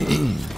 Big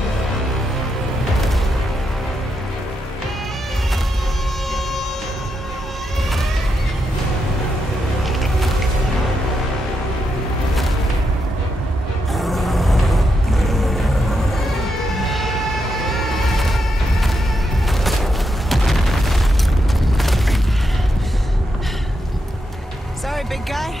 guy.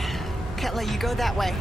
Can't let you go that way.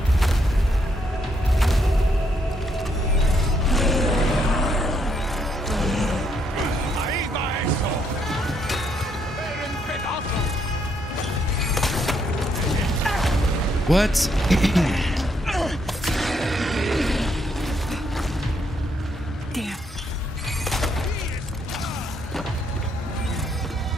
What?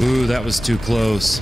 Ooh, that was too close.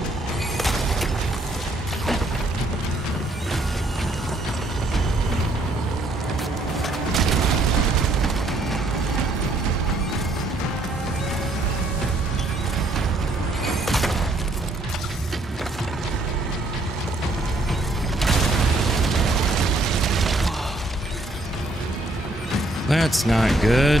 That's not good.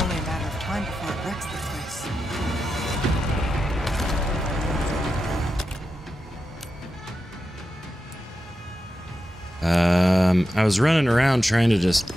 Only a matter of time before it wrecks the place. Um, I was running around trying to just.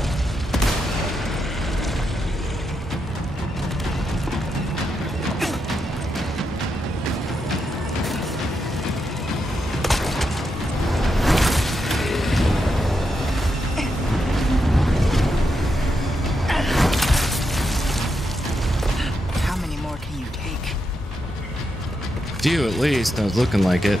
Few at least. I was looking like it.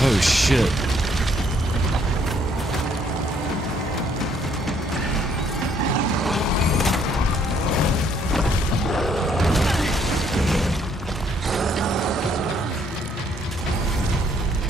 Oh shit.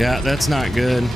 Yeah, that's not good.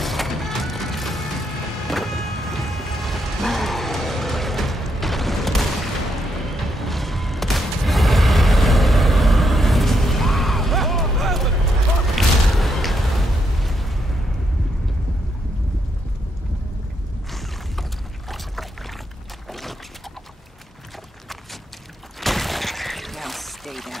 stay down.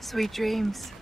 Sweet dreams.